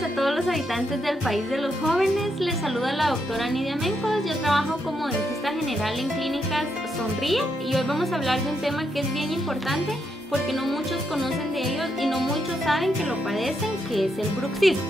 a todos los habitantes del país de los jóvenes. Les saluda la doctora Nidia Mencos. Yo trabajo como dentista general en clínicas Sonríe y hoy vamos a hablar de un tema que es bien importante porque no muchos conocen de ellos y no muchos saben que lo padecen, que es el bruxismo.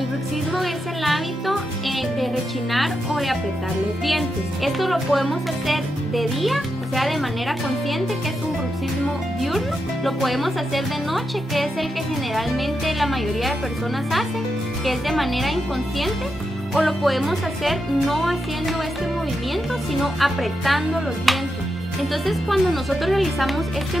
Bruxismo es el hábito eh, de rechinar o de apretar los dientes. Esto lo podemos hacer de día, o sea, de manera consciente, que es un bruxismo diurno. Lo podemos hacer de noche, que es el que generalmente la mayoría de personas hacen, que es de manera inconsciente. O lo podemos hacer no haciendo este movimiento, sino apretando los dientes. Entonces cuando nosotros realizamos este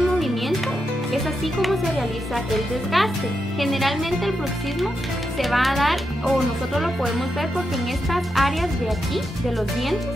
movimiento, es así como se realiza el desgaste. Generalmente el bruxismo se va a dar, o nosotros lo podemos ver porque en estas áreas de aquí, de los dientes,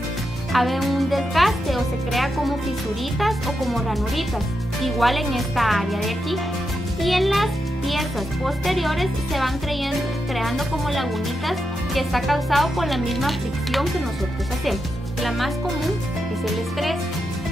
hay un desgaste o se crea como fisuritas o como ranuritas, igual en esta área de aquí. Y en las piezas posteriores se van creando, creando como lagunitas que está causado por la misma fricción que nosotros hacemos. La más común es el estrés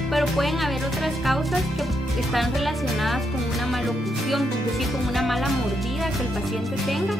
pero pueden haber otras causas que están relacionadas con una maloclusión, es decir, con una mala mordida que el paciente tenga.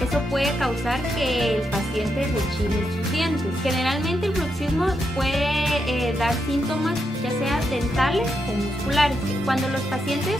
Eso puede causar que el paciente rechine sus dientes. Generalmente el bruxismo puede eh, dar síntomas ya sea dentales o musculares. Cuando los pacientes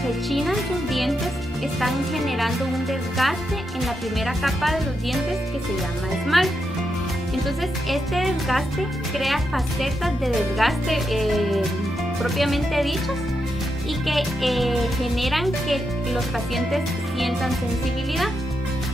rechinan sus dientes, están generando un desgaste en la primera capa de los dientes que se llama esmalte. Entonces este desgaste crea facetas de desgaste eh, propiamente dichas y que eh, generan que los pacientes sientan sensibilidad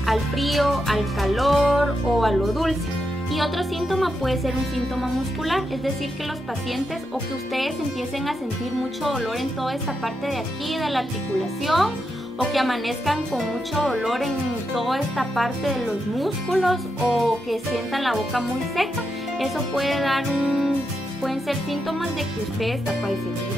al frío, al calor o a lo dulce. Y otro síntoma puede ser un síntoma muscular, es decir, que los pacientes o que ustedes empiecen a sentir mucho dolor en toda esta parte de aquí, de la articulación o que amanezcan con mucho dolor en toda esta parte de los músculos o que sientan la boca muy seca, eso puede dar un, pueden ser síntomas de que usted está padeciendo.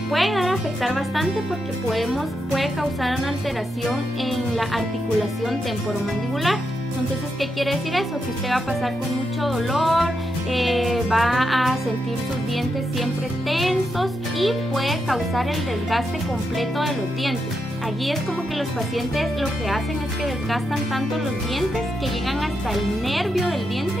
Puede dar a afectar bastante porque podemos, puede causar una alteración en la articulación temporomandibular. Entonces, ¿qué quiere decir eso? Que usted va a pasar con mucho dolor, eh, va a sentir sus dientes siempre tensos y puede causar el desgaste completo de los dientes. Allí es como que los pacientes lo que hacen es que desgastan tanto los dientes que llegan hasta el nervio del diente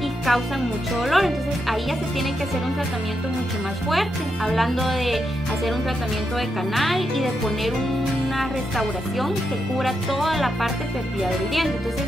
y causan mucho dolor. Entonces ahí ya se tiene que hacer un tratamiento mucho más fuerte, hablando de hacer un tratamiento de canal y de poner una restauración que cubra toda la parte pepida del diente. Entonces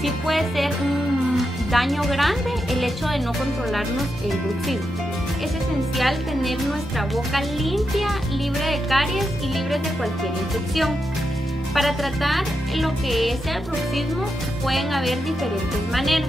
sí puede ser un daño grande el hecho de no controlarnos el bruxismo es esencial tener nuestra boca limpia, libre de caries y libre de cualquier infección. Para tratar lo que es el bruxismo pueden haber diferentes maneras.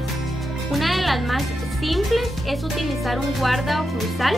Una de las más simples es utilizar un guarda oclusal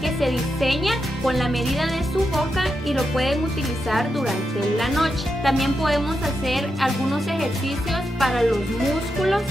que se diseña con la medida de su boca y lo pueden utilizar durante la noche. También podemos hacer algunos ejercicios para los músculos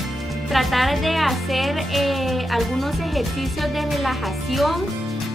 tratar de hacer eh, algunos ejercicios de relajación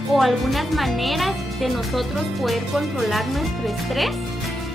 o algunas maneras de nosotros poder controlar nuestro estrés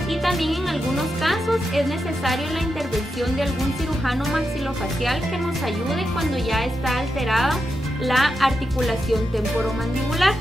y también en algunos casos es necesario la intervención de algún cirujano maxilofacial que nos ayude cuando ya está alterada la articulación temporomandibular.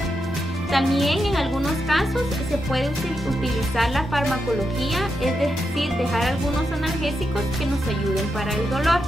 También en algunos casos se puede utilizar la farmacología, es decir, dejar algunos analgésicos que nos ayuden para el dolor.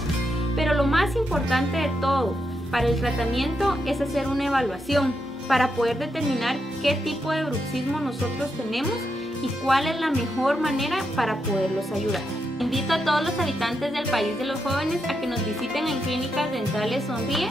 Pero lo más importante de todo para el tratamiento es hacer una evaluación para poder determinar qué tipo de bruxismo nosotros tenemos y cuál es la mejor manera para poderlos ayudar. Invito a todos los habitantes del país de los jóvenes a que nos visiten en Clínicas Dentales Sonríe.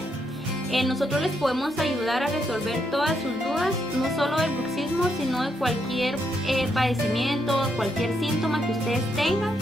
Eh, nosotros les podemos ayudar a resolver todas sus dudas, no solo del bruxismo, sino de cualquier eh, padecimiento, cualquier síntoma que ustedes tengan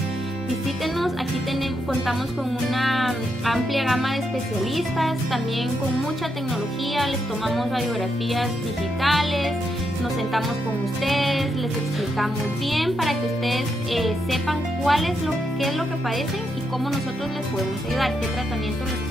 visítenos, aquí tenemos, contamos con una amplia gama de especialistas, también con mucha tecnología, les tomamos radiografías digitales, nos sentamos con ustedes, les explicamos bien para que ustedes eh, sepan cuál es lo, qué es lo que padecen y cómo nosotros les podemos ayudar, qué tratamiento les.